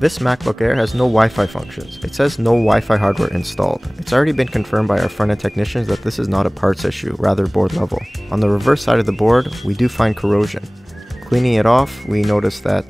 This MacBook Air has no Wi-Fi functions. It says no Wi-Fi hardware installed. It's already been confirmed by our front-end technicians that this is not a parts issue, rather board level. On the reverse side of the board, we do find corrosion. Cleaning it off, we notice that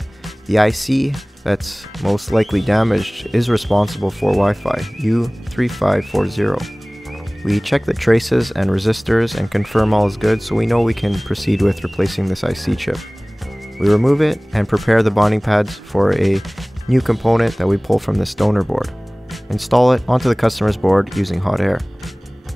the IC that's most likely damaged is responsible for Wi-Fi, U3540. We check the traces and resistors and confirm all is good so we know we can proceed with replacing this IC chip. We remove it and prepare the bonding pads for a new component that we pull from this donor board. Install it onto the customer's board using hot air.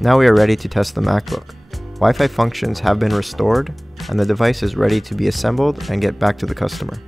Now we are ready to test the MacBook. Wi-Fi functions have been restored and the device is ready to be assembled and get back to the customer.